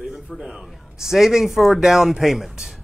Saving for down. Saving for down payment.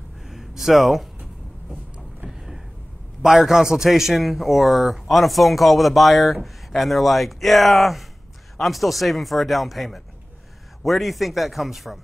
So, buyer consultation or on a phone call with a buyer, and they're like, yeah, I'm still saving for a down payment. Where do you think that comes from?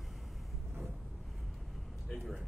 Ignorant.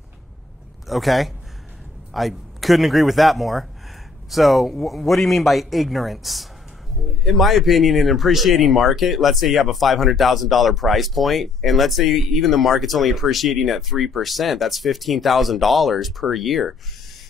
Okay. I couldn't agree with that more. So, wh- what do you mean by ignorance? In my opinion, in an appreciating market, let's say you have a five hundred thousand dollar price point, and let's say even the market's only appreciating at three percent. That's fifteen thousand dollars per year,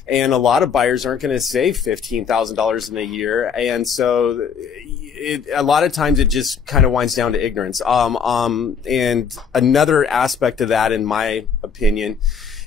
and a lot of buyers aren't going to save fifteen thousand dollars in a year, and so it, a lot of times it just kind of winds down to ignorance. Um, um, and another aspect of that, in my opinion,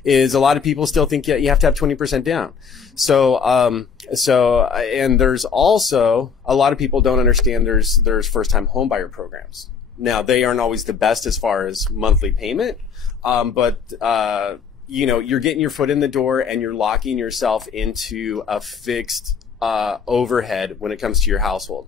is a lot of people still think you have to have 20% down. So, um, so, and there's also a lot of people don't understand there's, there's first time home buyer programs. Now they aren't always the best as far as monthly payment. Um, but, uh, you know, you're getting your foot in the door and you're locking yourself into a fixed, uh, overhead when it comes to your household.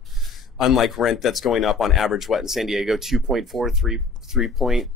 Unlike rent that's going up on average, what in San Diego, 2.4, 3, 3 point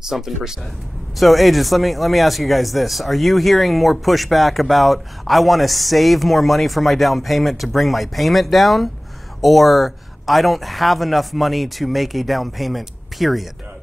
something percent. So, Aegis, let me let me ask you guys this: Are you hearing more pushback about I want to save more money for my down payment to bring my payment down, or I don't have enough money to make a down payment? Period. Uh,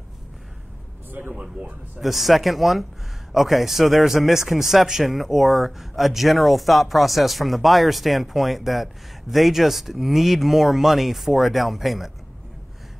second one more. The second one. Okay, so there's a misconception or a general thought process from the buyer standpoint that they just need more money for a down payment.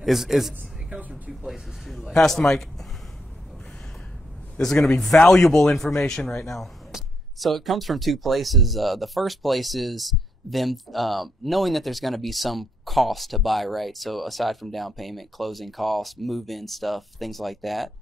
Is is it comes from two places too. Like, pass the mic. This is going to be valuable information right now. So it comes from two places. Uh, the first place is them um, knowing that there's going to be some cost to buy, right? So aside from down payment, closing costs, move-in stuff, things like that.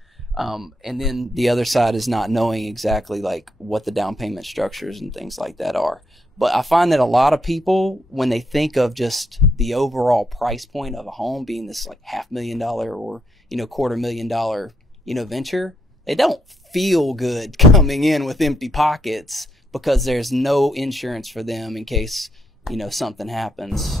Um, and then the other side is not knowing exactly like what the down payment structures and things like that are. But I find that a lot of people, when they think of just the overall price point of a home being this like half million dollar or you know quarter million dollar you know venture, they don't feel good coming in with empty pockets because there's no insurance for them in case you know something happens.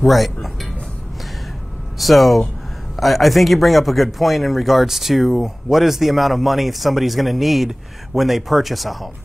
Right. So, I, I think you bring up a good point in regards to what is the amount of money somebody's going to need when they purchase a home,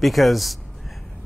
because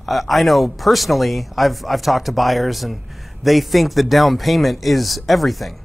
I, I know personally I've I've talked to buyers and they think the down payment is everything.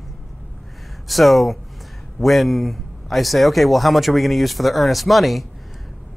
So, when I say, okay, well, how much are we going to use for the earnest money?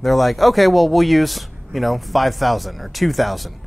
They're like, okay, well, we'll use, you know, 5,000 or 2,000.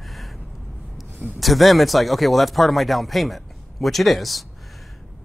To them, it's like, okay, well, that's part of my down payment, which it is.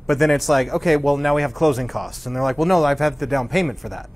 But then it's like, okay, well, now we have closing costs. And they're like, well, no, I've had the down payment for that.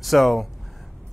So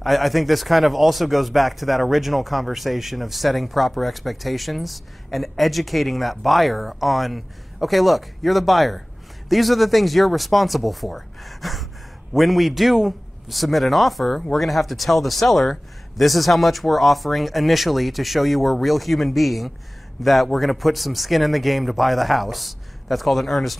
I, I think this kind of also goes back to that original conversation of setting proper expectations and educating that buyer on, okay, look, you're the buyer these are the things you're responsible for. when we do submit an offer, we're going to have to tell the seller this is how much we're offering initially to show you we're a real human being, that we're going to put some skin in the game to buy the house. That's called an earnest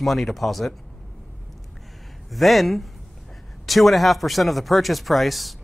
money deposit. Then, 2.5% of the purchase price,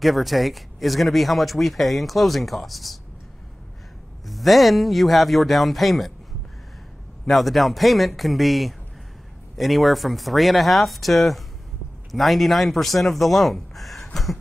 give or take, is going to be how much we pay in closing costs. Then you have your down payment. Now, the down payment can be anywhere from three and a half to 99% of the loan.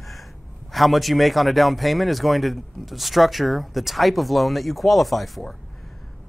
How much you make on a down payment is going to structure the type of loan that you qualify for.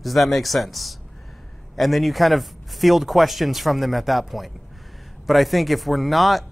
Does that make sense? And then you kind of field questions from them at that point. But I think if we're not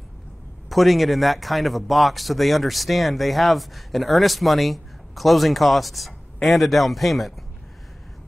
putting it in that kind of a box so they understand they have an earnest money, closing costs, and a down payment,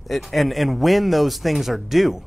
it, and, and when those things are due,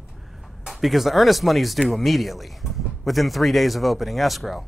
because the earnest money is due immediately within three days of opening escrow.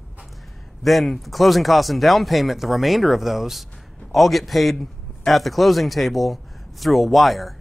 Then closing costs and down payment, the remainder of those, all get paid at the closing table through a wire.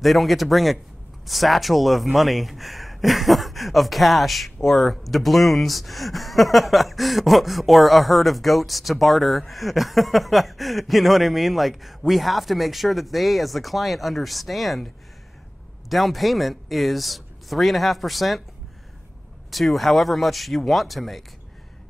They don't get to bring a satchel of money, of cash, or doubloons, or a herd of goats to barter. you know what I mean? Like, we have to make sure that they, as the client, understand down payment is 3.5% to however much you want to make.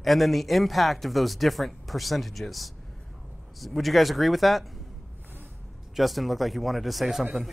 And then the impact of those different percentages. Would you guys agree with that? Justin looked like you wanted to say something.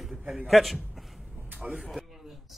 Catch.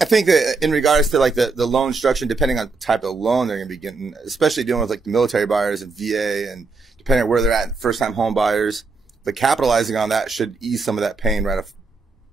I think that in regards to like the, the loan structure, depending on the type of loan they're going to be getting, especially dealing with like the military buyers and VA and depending on where they're at, first time home buyers, the capitalizing on that should ease some of that pain right off,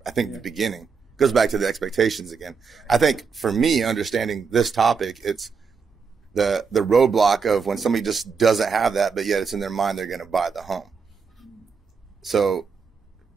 I think the beginning. Goes back to the expectations again. I think for me, understanding this topic, it's the, the roadblock of when somebody just doesn't have that, but yet it's in their mind they're going to buy the home. So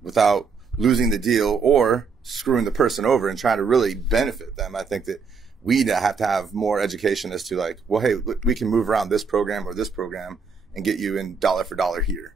without losing the deal or screwing the person over and trying to really benefit them. I think that we have to have more education as to like, well, hey, we can move around this program or this program and get you in dollar for dollar here.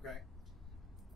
Okay.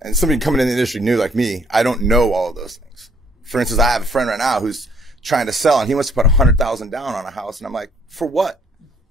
And somebody coming in the industry new like me, I don't know all of those things. For instance, I have a friend right now who's trying to sell and he wants to put a hundred thousand down on a house. And I'm like, for what?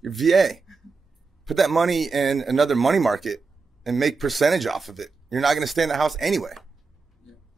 Your VA. Put that money in another money market and make percentage off of it. You're not going to stay in the house anyway.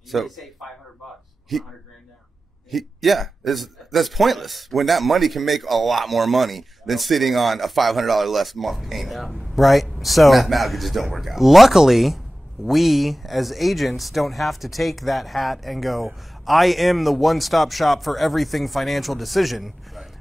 So say 500 bucks, He- 100 grand down. He, yeah, it's, that's pointless when that money can make a lot more money than sitting on a $500 less month payment. Yeah. Right. So Mathematically, it just don't work out. luckily, we as agents don't have to take that hat and go, I am the one stop shop for everything financial decision.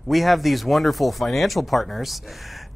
We have these wonderful financial partners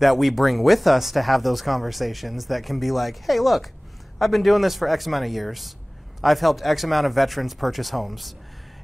that we bring with us to have those conversations that can be like, hey, look, I've been doing this for X amount of years. I've helped X amount of veterans purchase homes.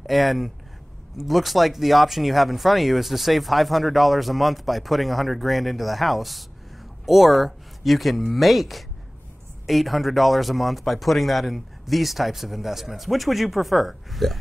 And looks like the option you have in front of you is to save $500 a month by putting 100 grand into the house or you can make $800 a month by putting that in these types of investments. Which would you prefer? Yeah.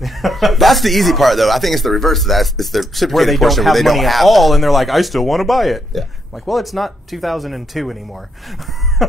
That's the easy part, though. I think it's the reverse of that. It's the Where reciprocated they don't have where they money don't at all that. and they're like, I still want to buy it. Yeah. Like, well, it's not 2002 anymore. I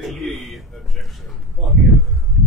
think the objection.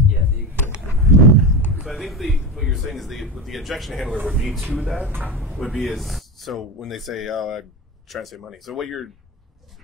Yeah, the, So I think the what you're saying is the what the objection handler would be to that would be is so when they say oh I'm trying to save money. So what you're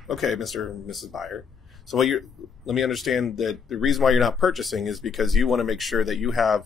okay, Mister and Mrs. Buyer. So what you're let me understand that the reason why you're not purchasing is because you want to make sure that you have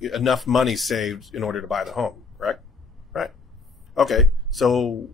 enough money saved in order to buy the home, correct? Right. Okay. So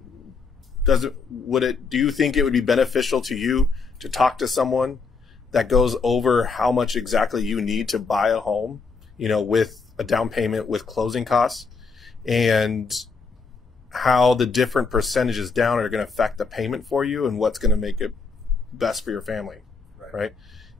does it would it do you think it would be beneficial to you to talk to someone that goes over how much exactly you need to buy a home, you know, with a down payment, with closing costs, and how the different percentages down are going to affect the payment for you and what's going to make it best for your family, right?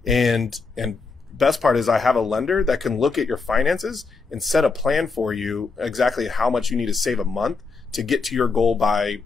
And and best part is I have a lender that can look at your finances and set a plan for you exactly how much you need to save a month to get to your goal by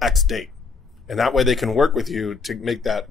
X date. And that way they can work with you to make that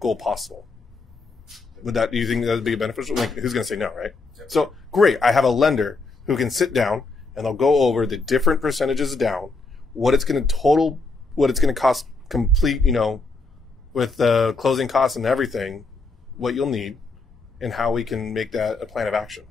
goal possible. Would that do you think that would be beneficial? Like, who's going to say no, right? So great, I have a lender who can sit down and they'll go over the different percentages down, what it's going to total, what it's going to cost complete, you know, with the closing costs and everything, what you'll need, and how we can make that a plan of action.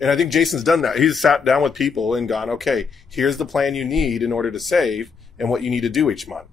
And I think Jason's done that. He's sat down with people and gone, okay, here's the plan you need in order to save and what you need to do each month.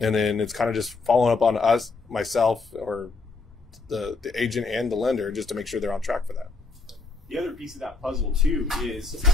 And then it's kind of just following up on us, myself, or the, the agent and the lender just to make sure they're on track for that. The other piece of that puzzle too is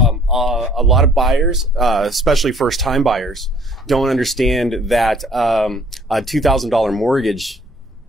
um, uh, a lot of buyers, uh, especially first-time buyers, don't understand that um, a two thousand dollar mortgage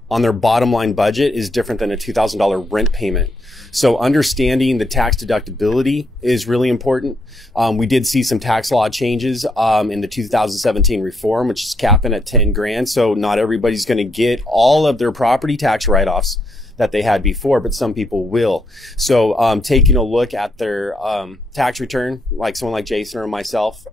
on their bottom line budget is different than a two thousand dollar rent payment. So understanding the tax deductibility is really important. Um, we did see some tax law changes um, in the 2017 reform, which is capping at 10 grand. So not everybody's going to get all of their property tax write-offs that they had before, but some people will. So um, taking a look at their um, tax return, like someone like Jason or myself,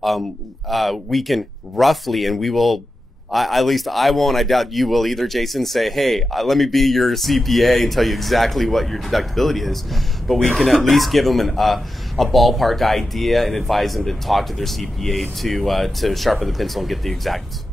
um, uh, we can roughly, and we will I, at least I won't. I doubt you will either, Jason. Say, hey, uh, let me be your CPA and tell you exactly what your deductibility is. But we can at least give them an, uh, a ballpark idea and advise them to talk to their CPA to uh, to sharpen the pencil and get the exact